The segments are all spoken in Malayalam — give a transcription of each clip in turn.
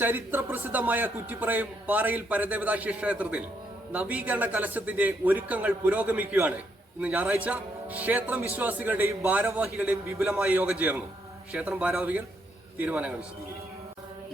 ചരിത്രപ്രസിദ്ധമായ കുറ്റിപ്പുറയും പാറയിൽ പരദേവതാക്ഷി ക്ഷേത്രത്തിൽ നവീകരണ കലശത്തിന്റെ ഒരുക്കങ്ങൾ പുരോഗമിക്കുകയാണ്. ഇന്ന് ഞായറാഴ്ച ക്ഷേത്രം വിശ്വാസികളുടെയും ഭാരവാഹികളുടെയും വിപുലമായ യോഗം ചേർന്നു. ക്ഷേത്രം ഭാരവാഹികൾ തീരുമാനങ്ങൾ വിശദീകരിക്കും.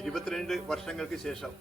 ഇരുപത്തിരണ്ട് വർഷങ്ങൾക്ക് ശേഷം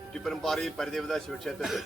കുറ്റിപ്പുറം പാറയിൽ പരദേവതാ ശിവക്ഷേത്രത്തിൽ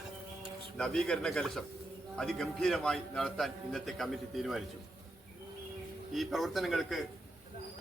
നവീകരണ കലശം അതിഗംഭീരമായി നടത്താൻ ഇന്നത്തെ കമ്മിറ്റി തീരുമാനിച്ചു. ഈ പ്രവർത്തനങ്ങൾക്ക്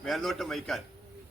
മേൽനോട്ടം വഹിക്കാൻ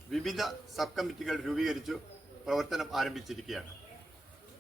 വിവിധ സബ് കമ്മിറ്റികൾ രൂപീകരിച്ചു പ്രവർത്തനം ആരംഭിച്ചിരിക്കുകയാണ്.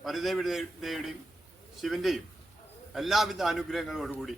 പരദേവിയുടെയും ശിവന്റെയും എല്ലാവിധ അനുഗ്രഹങ്ങളോടുകൂടി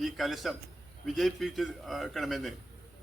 ഈ കലശം വിജയിപ്പിക്കണമെന്ന്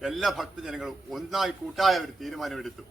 എല്ലാ ഭക്തജനങ്ങളും ഒന്നായി കൂട്ടായ ഒരു തീരുമാനമെടുത്തു.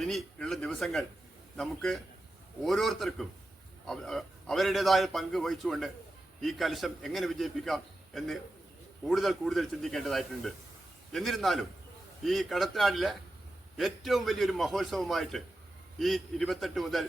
ഇനി ഉള്ള ദിവസങ്ങൾ നമുക്ക് ഓരോരുത്തർക്കും അവ- അവരുടേതായ പങ്ക് വഹിച്ചുകൊണ്ട് ഈ കലശം എങ്ങനെ വിജയിപ്പിക്കാം എന്ന് കൂടുതൽ കൂടുതൽ ചിന്തിക്കേണ്ടതായിട്ടുണ്ട്. എന്നിരുന്നാലും ഈ കടത്തനാടിലെ ഏറ്റവും വലിയൊരു മഹോത്സവമായിട്ട് ഈ ഇരുപത്തെട്ട് മുതൽ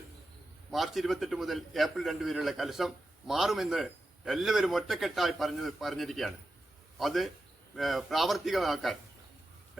മാർച്ച് ഇരുപത്തെട്ട് മുതൽ ഏപ്രിൽ രണ്ട് വരെയുള്ള കലശം മാറുമെന്ന് എല്ലാവരും ഒറ്റക്കെട്ടായി പറഞ്ഞത് പറഞ്ഞിരിക്കുകയാണ്. അത് പ്രാവർത്തികമാക്കാൻ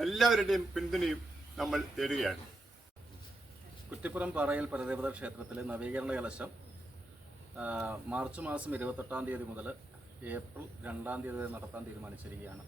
എല്ലാവരുടെയും പിന്തുണയും നമ്മൾ തേടുകയാണ്. കുറ്റിപ്പുറം പാറയിൽ പരദേവത ക്ഷേത്രത്തിലെ നവീകരണ കലശം മാർച്ച് മാസം ഇരുപത്തെട്ടാം തീയതി മുതൽ ഏപ്രിൽ രണ്ടാം തീയതി വരെ നടത്താൻ തീരുമാനിച്ചിരിക്കുകയാണ്.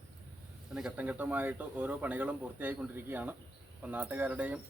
അതിന് ഘട്ടം ഘട്ടമായിട്ട് ഓരോ പണികളും പൂർത്തിയായിക്കൊണ്ടിരിക്കുകയാണ്. അപ്പം നാട്ടുകാരുടെയും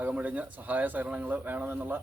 അകമൊഴിഞ്ഞ സഹായ സഹകരണങ്ങൾ വേണമെന്നുള്ള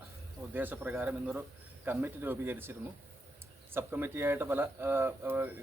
ഉദ്ദേശപ്രകാരം ഇന്നൊരു കമ്മിറ്റി രൂപീകരിച്ചിരുന്നു. സബ് കമ്മിറ്റിയായിട്ട് പല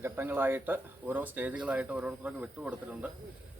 ഘട്ടങ്ങളായിട്ട് ഓരോ സ്റ്റേജുകളായിട്ട് ഓരോരുത്തർക്ക് വിട്ടുകൊടുത്തിട്ടുണ്ട്.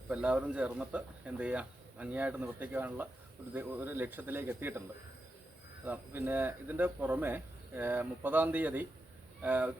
അപ്പോൾ എല്ലാവരും ചേർന്നിട്ട് എന്ത് ചെയ്യുക ഭംഗിയായിട്ട് നിവർത്തിക്കാനുള്ള ഒരു ഒരു ലക്ഷ്യത്തിലേക്ക് എത്തിയിട്ടുണ്ട്. പിന്നെ ഇതിന്റെ പുറമെ മുപ്പതാം തീയതി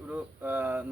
ഒരു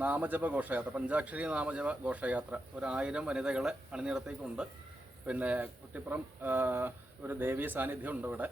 നാമജപ ഘോഷയാത്ര പഞ്ചാക്ഷരി നാമജപ ഘോഷയാത്ര ഒരു വനിതകളെ അണിനിരത്തിക്കൊണ്ട് പിന്നെ കുറ്റിപ്പുറം ഒരു ദേവീ സാന്നിധ്യം ഉണ്ട് ഇവിടെ.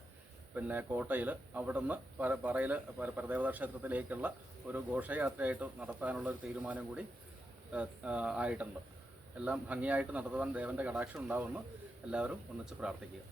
പിന്നെ കോട്ടയിൽ അവിടുന്ന് പര പറയിൽ പരദേവതാ ക്ഷേത്രത്തിലേക്കുള്ള ഒരു ഘോഷയാത്രയായിട്ട് നടത്താനുള്ള ഒരു തീരുമാനം കൂടി ആയിട്ടുണ്ട്. എല്ലാം ഭംഗിയായിട്ട് നടത്തുവാൻ ദേവന്റെ കടാക്ഷം ഉണ്ടാവുമെന്ന് എല്ലാവരും ഒന്നിച്ച് പ്രാർത്ഥിക്കുക.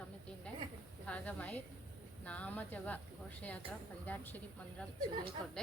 കമ്മിറ്റിന്റെ ഭാഗമായി നാമജപ ഘോഷയാത്ര പഞ്ചാക്ഷരി മന്ത്രം ചൊല്ലിക്കൊണ്ട്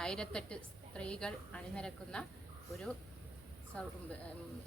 ആയിരത്തെട്ട് സ്ത്രീകൾ അണിനിരക്കുന്ന ഒരു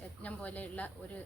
യജ്ഞം പോലെയുള്ള ഒരു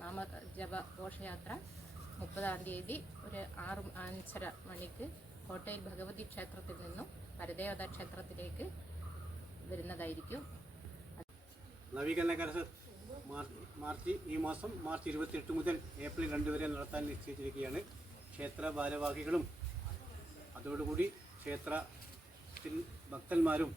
നാമജപ ഘോഷയാത്ര മുപ്പതാം തീയതി ഒരു ആറ് അഞ്ചര മണിക്ക് കോട്ടയിൽ ഭഗവതി ക്ഷേത്രത്തിൽ നിന്നും പരദേവത ക്ഷേത്രത്തിലേക്ക് വരുന്നതായിരിക്കും. നവീകരണ മാർച്ച് ഈ മാസം മാർച്ച് ഇരുപത്തിയെട്ട് മുതൽ ഏപ്രിൽ രണ്ട് വരെ നടത്താൻ നിശ്ചയിച്ചിരിക്കുകയാണ് ക്ഷേത്ര ഭാരവാഹികളും. അതോടുകൂടി ക്ഷേത്രത്തിൽ ഭക്തന്മാരും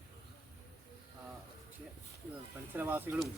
പരിസരവാസികളും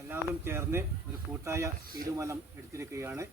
എല്ലാവരും ചേർന്ന് ഒരു കൂട്ടായ തീരുമാനം എടുത്തിരിക്കുകയാണ്.